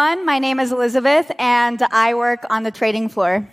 everyone. My name is Elizabeth, and I work on the trading floor.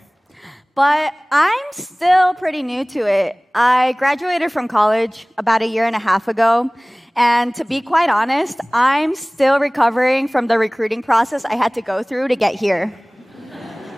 But I'm still pretty new to it. I graduated from college about a year and a half ago, and to be quite honest, I'm still recovering from the recruiting process I had to go through to get here.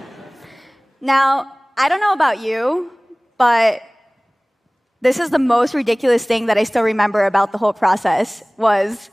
now, I don't know about you, but this is the most ridiculous thing that I still remember about the whole process was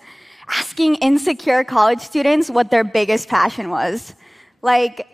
asking insecure college students what their biggest passion was. Like,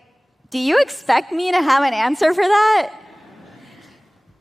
do you expect me to have an answer for that?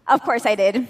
Of course I did.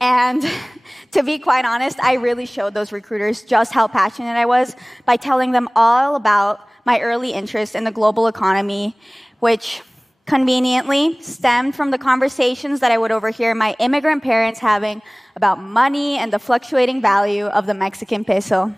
And to be quite honest, I really showed those recruiters just how passionate I was by telling them all about my early interest in the global economy, which conveniently stemmed from the conversations that I would overhear my immigrant parents having about money and the fluctuating value of the Mexican peso.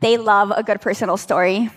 They love a good personal story.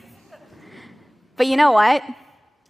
But you know what?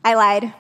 I lied.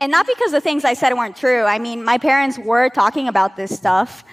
And not because the things I said weren't true. I mean, my parents were talking about this stuff,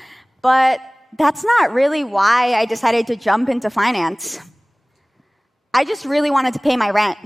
but that's not really why I decided to jump into finance. I just really wanted to pay my rent.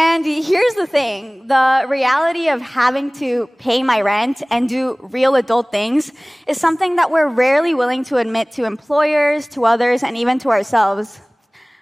And here's the thing the reality of having to pay my rent and do real adult things is something that we're rarely willing to admit to employers, to others, and even to ourselves.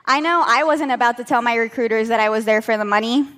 I know I wasn't about to tell my recruiters that I was there for the money.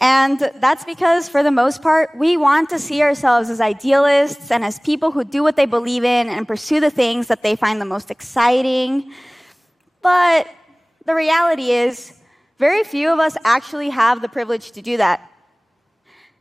And that's because, for the most part, we want to see ourselves as idealists and as people who do what they believe in and pursue the things that they find the most exciting. But the reality is, very few of us actually have the privilege to do that.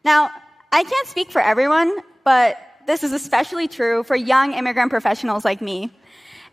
Now, I can't speak for everyone, but this is especially true for young immigrant professionals like me.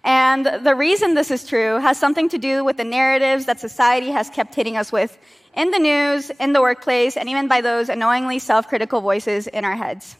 And the reason this is true has something to do with the narratives that society has kept hitting us with in the news, in the workplace, and even by those annoyingly self critical voices in our heads.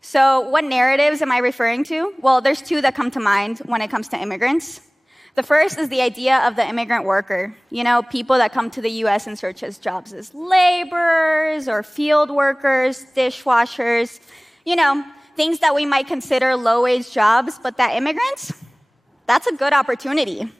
So, what narratives am I referring to? Well, there's two that come to mind when it comes to immigrants. The first is the idea of the immigrant worker. You know, people that come to the US in search of jobs as laborers or field workers, dishwashers, you know, things that we might consider low wage jobs, but that immigrants, that's a good opportunity.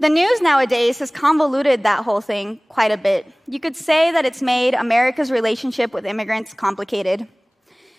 The news nowadays has convoluted that whole thing quite a bit. You could say that it's made America's relationship with immigrants complicated.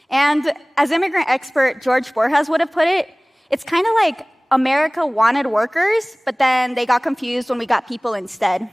And as immigrant expert George Borjas would have put it, it's kind of like America wanted workers, but then they got confused when we got people instead.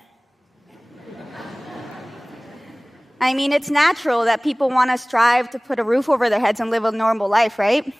I mean, it's natural that people want to strive to put a roof over their heads and live a normal life, right?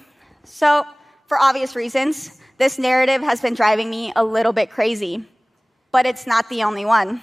So, for obvious reasons, this narrative has been driving me a little bit crazy, but it's not the only one.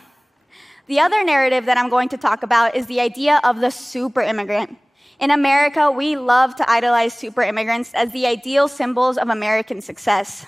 The other narrative that I'm going to talk about is the idea of the super immigrant. In America, we love to idolize super immigrants as the ideal symbols of American success.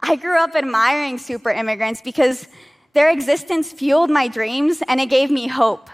I grew up admiring super immigrants because their existence fueled my dreams and it gave me hope.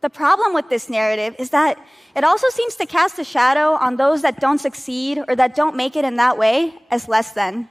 The problem with this narrative is that it also seems to cast a shadow on those that don't succeed or that don't make it in that way as less than.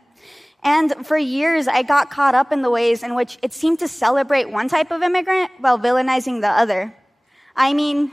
And for years, I got caught up in the ways in which it seemed to celebrate one type of immigrant while villainizing the other. I mean,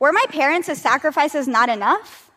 were my parents' sacrifices not enough?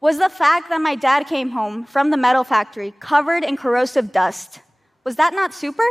Was the fact that my dad came home from the metal factory covered in corrosive dust, was that not super?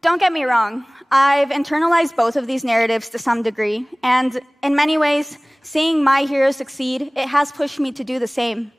Don't get me wrong, I've internalized both of these narratives to some degree, and in many ways, seeing my heroes succeed, it has pushed me to do the same.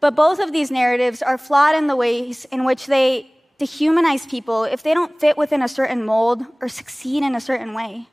But both of these narratives are flawed in the ways in which they dehumanize people if they don't fit within a certain mold or succeed in a certain way.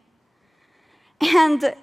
And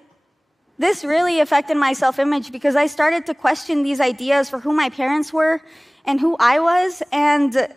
this really affected my self image because I started to question these ideas for who my parents were and who I was. And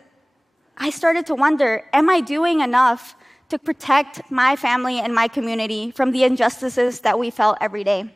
I started to wonder am I doing enough to protect my family and my community from the injustices that we felt every day.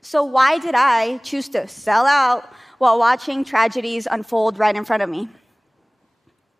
So, why did I choose to sell out while watching tragedies unfold right in front of me?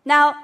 Now,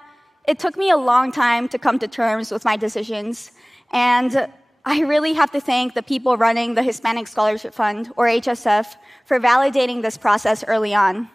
it took me a long time to come to terms with my decisions, and I really have to thank the people running the Hispanic Scholarship Fund, or HSF, for validating this process early on.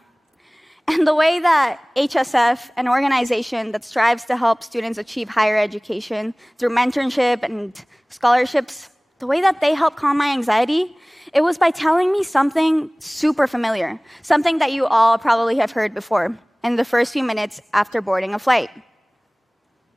And the way that HSF, an organization that strives to help students achieve higher education through mentorship and scholarships, the way that they help calm my anxiety, it was by telling me something super familiar, something that you all probably have heard before. in the first few minutes after boarding a flight.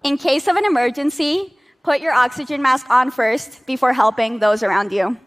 In case of an emergency, put your oxygen mask on first before helping those around you.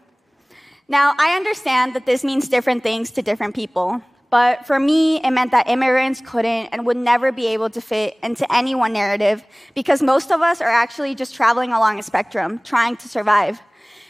Now, I understand that this means different things to different people, but for me, it meant that immigrants couldn't and would never be able to fit into any one narrative because most of us are actually just traveling along a spectrum, trying to survive.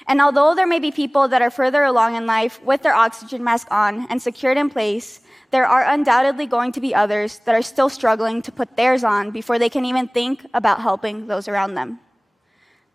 And although there may be people that are further along in life with their oxygen mask on and secured in place, there are undoubtedly going to be others that are still struggling to put theirs on before they can even think about helping those around them.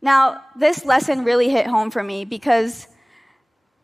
Now, this lesson really hit home for me because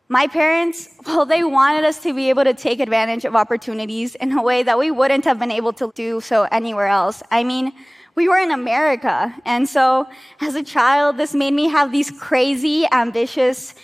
my parents, well, they wanted us to be able to take advantage of opportunities in a way that we wouldn't have been able to do so anywhere else. I mean, we were in America. And so as a child, this made me have these crazy, ambitious,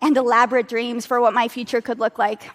and elaborate dreams for what my future could look like.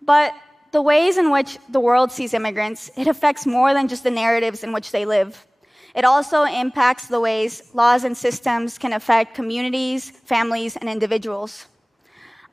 But the ways in which the world sees immigrants, it affects more than just the narratives in which they live. It also impacts the ways laws and systems can affect communities, families, and individuals.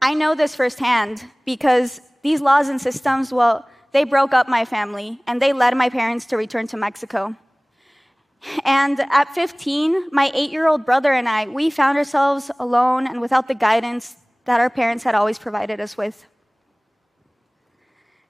I know this firsthand because these laws and systems, well, they broke up my family and they led my parents to return to Mexico. And at 15, my eight year old brother and I, we found ourselves alone and without the guidance that our parents had always provided us with.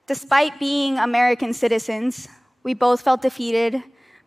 Despite being American citizens, we both felt defeated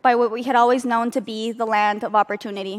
by what we had always known to be the land of opportunity.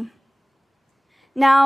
Now,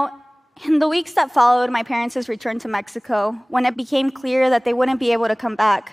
in the weeks that followed my parents' return to Mexico, when it became clear that they wouldn't be able to come back,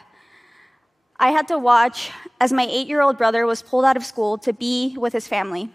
I had to watch as my eight year old brother was pulled out of school to be with his family.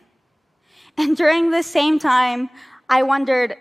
And during this same time, I wondered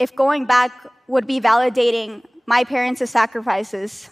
if going back would be validating my parents' sacrifices.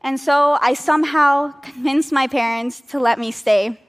And so I somehow convinced my parents to let me stay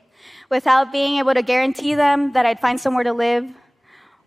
without being able to guarantee them that I'd find somewhere to live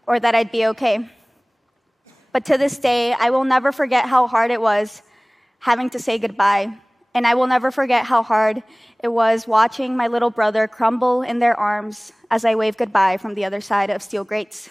or that I'd be okay. But to this day, I will never forget how hard it was having to say goodbye. And I will never forget how hard it was watching my little brother crumble in their arms as I waved goodbye from the other side of steel grates.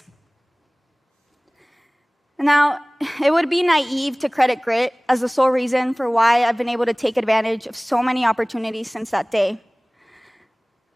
Now, it would be naive to credit grit as the sole reason for why I've been able to take advantage of so many opportunities since that day.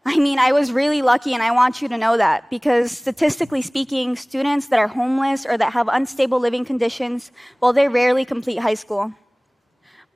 I mean, I was really lucky, and I want you to know that because statistically speaking, students that are homeless or that have unstable living conditions, well, they rarely complete high school.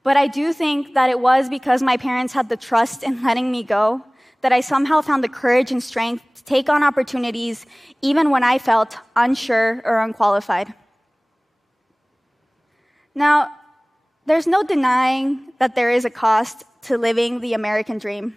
But I do think that it was because my parents had the trust in letting me go that I somehow found the courage and strength to take on opportunities even when I felt unsure or unqualified. Now, there's no denying that there is a cost to living the American dream.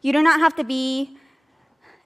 You do not have to be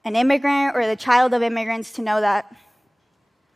an immigrant or the child of immigrants to know that.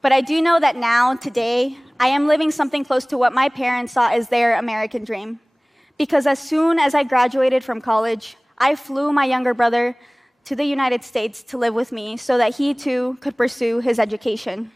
But I do know that now, today, I am living something close to what my parents saw as their American dream. Because as soon as I graduated from college, I flew my younger brother to the United States to live with me so that he too could pursue his education.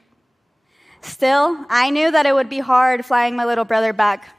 Still, I knew that it would be hard flying my little brother back.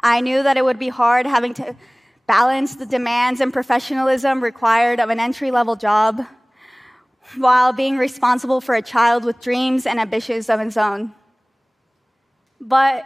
I knew that it would be hard having to balance the demands and professionalism required of an entry level job while being responsible for a child with dreams and ambitions of its own. But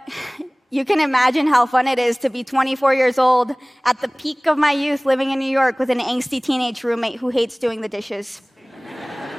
you can imagine how fun it is to be 24 years old at the peak of my youth living in New York with an angsty teenage roommate who hates doing the dishes.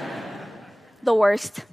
the worst.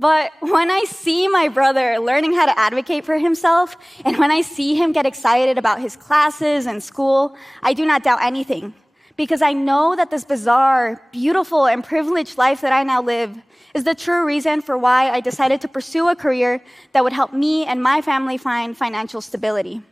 But when I see my brother learning how to advocate for himself, and when I see him get excited about his classes and school, I do not doubt anything. Because I know that this bizarre, beautiful, and privileged life that I now live is the true reason for why I decided to pursue a career that would help me and my family find financial stability.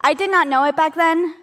I did not know it back then,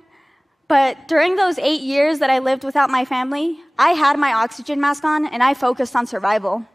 but during those eight years that I lived without my family, I had my oxygen mask on and I focused on survival.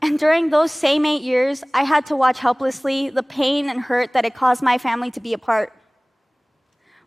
And during those same eight years, I had to watch helplessly the pain and hurt that it caused my family to be apart.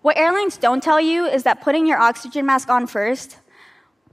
What airlines don't tell you is that putting your oxygen mask on first,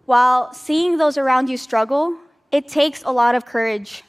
while seeing those around you struggle, it takes a lot of courage.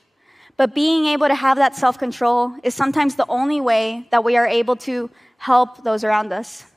But being able to have that self control is sometimes the only way that we are able to help those around us.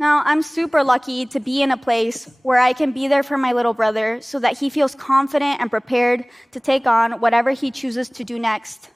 Now, I'm super lucky to be in a place where I can be there for my little brother so that he feels confident and prepared to take on whatever he chooses to do next.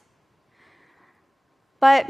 But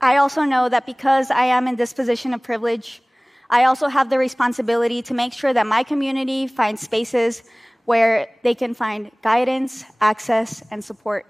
I also know that because I am in this position of privilege, I also have the responsibility to make sure that my community finds spaces where they can find guidance, access, and support.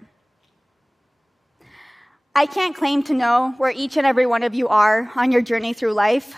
I can't claim to know where each and every one of you are on your journey through life,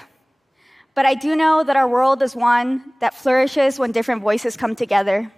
but I do know that our world is one that flourishes when different voices come together.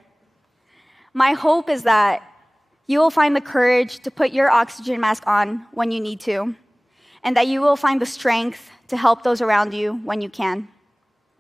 My hope is that you will find the courage to put your oxygen mask on when you need to, and that you will find the strength to help those around you when you can.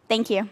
Thank you.